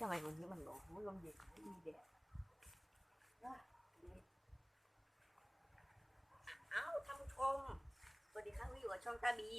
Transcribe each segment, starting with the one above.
ทำไมวันนี้มันร้อนโอ้ยลมเย็นไม่มีแดดอะดีเอ้าท่านผู้ชมสวัสดีครับอยู่กับช่องตาบี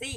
ซี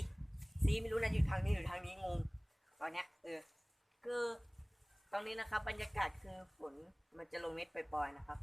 ซีไม่รู้นะอยู่ทางนี้หรือทางนี้งงตอนเนี้ยเออคือตรงนี้นะครับ บรรยากาศคือฝนมันจะลงเม็ดปล่อยๆนะครับ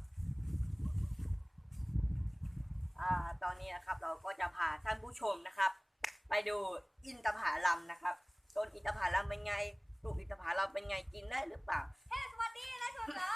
อ่าตอนนี้นะครับ เราก็จะพาท่านผู้ชมนะครับ ไปดูอินทผาลัมนะครับ ต้นอินทผลัมเป็นไงปลูกอินทผลัมเป็นไงกินได้หรือเปล่าสวัสดีนะชนเหรอ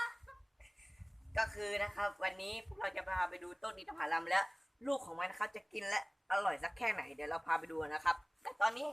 ก็คือนะครับ วันนี้พวกเราจะพาไปดูต้นอินทผลัมและลูกของมันนะครับ จะกินและอร่อยสักแค่ไหนเดี๋ยวเราพาไปดูนะครับ แต่ตอนนี้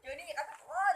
เจอนี่ครับทุกคน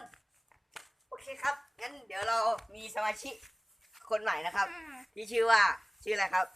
โอเคครับงั้นเดี๋ยวเรามีสมาชิกคนใหม่นะครับ ที่ชื่อว่าชื่ออะไรครับ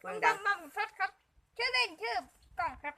เพิ่งดัง มัมฟัดครับชื่อเล่นชื่อ กล่องครับ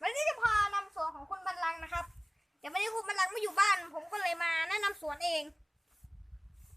วันนี้จะพานำสวนของคุณบรรลังก์นะครับ เดี๋ยววันนี้คุณบรรลังก์ไม่อยู่บ้าน ผมก็เลยมาแนะนำสวนเอง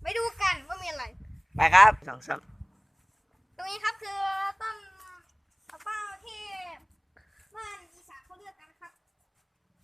ไปดูกันว่ามีอะไร ไปครับสองสามตรงนี้ครับคือต้นมะเป้าที่บ้านอีสานเขาเรียกกันนะครับ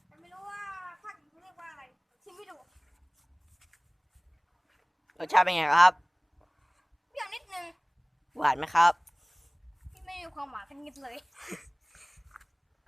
แต่ไม่รู้ว่าภาคอื่นเขาเรียกว่าอะไร ชิมไม่ดูรสชาติเป็นไงครับ เปรี้ยวนิดนึงหวานไหมครับ ที่ไม่มีความหวานทั้งนิดเลย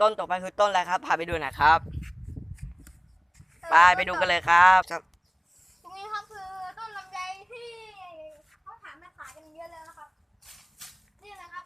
ต้นต่อไปคือต้นอะไรครับ พาไปดูหน่อยครับเออไปไปดูกันเลยครับครับ ตรงนี้ครับคือต้นลำไยที่เขาถามมาขายกันเยอะเลยนะครับ นี่นะครับ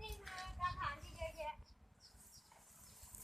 นี่คือการถามที่เยอะแยะ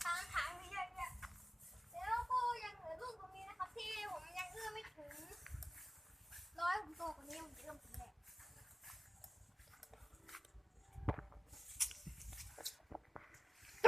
การถามที่เยอะแยะแล้วก็ยังเหลือลูกตรงนี้นะครับ ที่ผมยังเอื้อมไม่ถึงร้อยผมโตกว่านี้ผมจะเริ่มถึงแหละ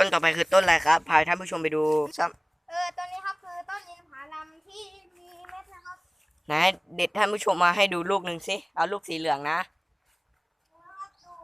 ต้นต่อไปคือต้นอะไรครับ พาท่านผู้ชมไปดูซ้เออตัวนี้ครับคือต้นอินทผลัมที่มีเม็ดนะครับำไหนเด็ดท่านผู้ชมมาให้ดูลูกหนึ่งสิ เอาลูกสีเหลืองนะนะครับดู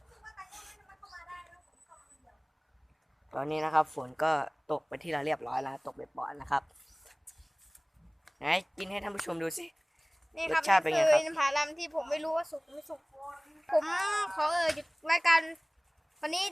รู้สึกว่าตาก็ไม่สามารถเข้ามาได้แล้วผมเข้ามาคนเดียวตอนนี้นะครับ ฝนก็ตกไปที่เราเรียบร้อยแล้ว ตกไปปอนๆนะครับ ไหนกินให้ท่านผู้ชมดูสิ นี่ครับรสชาติเป็นไงครับ คืออินทผลัมที่ผมไม่รู้ว่าสุกหรือไม่สุกผมขอเออหยุดรายการวันนี้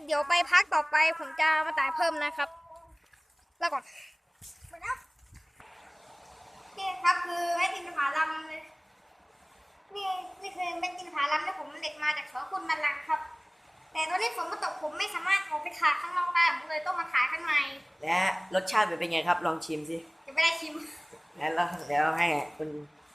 เดี๋ยวไปพักต่อไปผมจะมาตายเพิ่มนะครับ แล้วก่อนนี่ครับคือเม็ดอินทผลัมเลยนี่นี่คือเม็ดอินทผลัมที่ผมเด็ดมาจากสวนคุณบรรลังก์ครับ แต่ตอนนี้ฝนมันตกผมไม่สามารถออกไปขายข้างนอกได้ผมเลยต้องมาขายข้างในและรสชาติเป็นไงครับ ลองชิมสิจะไม่ได้ชิมแล้วเราเดี๋ยวให้คุณ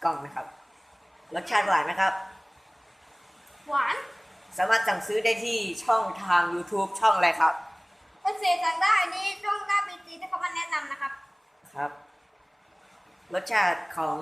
กล้องนะครับ รสชาติหวานไหมครับหวาน สามารถสั่งซื้อได้ที่ช่องทาง YouTube ช่องอะไรครับเอฟซีสั่งได้นี่ช่องด้าบีจีที่เขามาแนะนำนะครับ ครับ รสชาติของ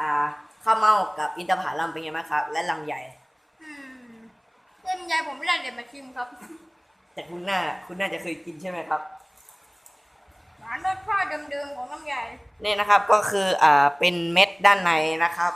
อ่าข้าวเม่ากับอินทผลัมเป็นไงบ้างครับ และลำใหญ่อืมเพื่อนยายผมไม่ได้เด็ดมาชิมครับแต่คุณน่าคุณน่าจะเคยกินใช่ไหมครับ หวานรสชาติเดิมๆของน้ำใหญ่นี่นะครับก็คืออ่าเป็นเม็ดด้านในนะครับ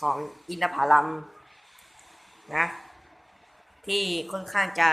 ของอินทผลัมนะ ที่ค่อนข้างจะ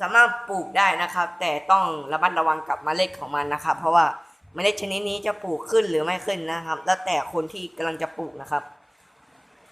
สามารถปลูกได้นะครับ แต่ต้องระมัดระวังกับเมล็ดของมันนะครับ เพราะว่าเมล็ดชนิดนี้จะปลูกขึ้นหรือไม่ขึ้นนะครับ แล้วแต่คนที่กำลังจะปลูกนะครับ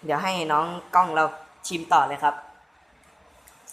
เดี๋ยวให้น้องกล้องเราชิมต่อเลยครับ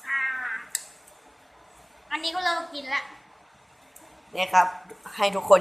อ่าอันนี้ก็เริ่มกินแล้วเนี่ยครับ ให้ทุกคน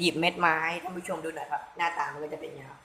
หยิบเม็ดมาให้ท่านผู้ชมดูหน่อยครับ หน้าตามันก็จะเป็นอย่างนี้ครับ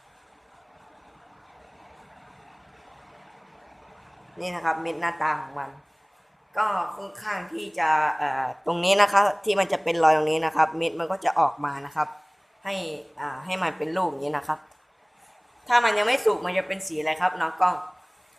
นี่นะครับเม็ดหน้าตาของมัน ก็ค่อนข้างที่จะเอ่อตรงนี้นะครับที่มันจะเป็นรอยตรงนี้นะครับ เม็ดมันก็จะออกมานะครับ ให้อ่าให้มันเป็นลูกอย่างนี้นะครับ ถ้ามันยังไม่สุกมันจะเป็นสีอะไรครับน้องกล้อง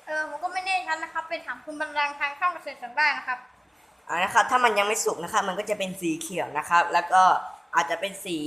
เออผมก็ไม่แน่ชัดนะครับไปถามคุณบรรลังก์ทางช่องเกษตรสั่งได้นะครับอ่านะครับถ้ามันยังไม่สุกนะครับ มันก็จะเป็นสีเขียวนะครับ แล้วก็อาจจะเป็นสี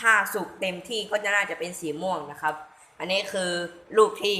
ถ้าสุกเต็มที่ก็จะน่าจะเป็นสีม่วงนะครับ อันนี้คือลูกที่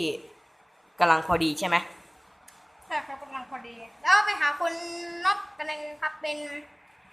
กำลังพอดีใช่ไหม ใช่ครับกำลังพอดี แล้วไปหาคุณนบกันเลยครับ เป็น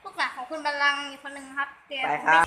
ลูกหลานของคุณบาลังอีกคนหนึ่งครับเดี๋ยวไปครับ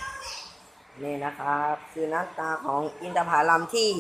นี่นะครับ คือหน้าตาของอินทผลัมที่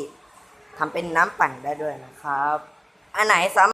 ทำเป็นน้ำปั่นได้ด้วยนะครับ อันไหนสาม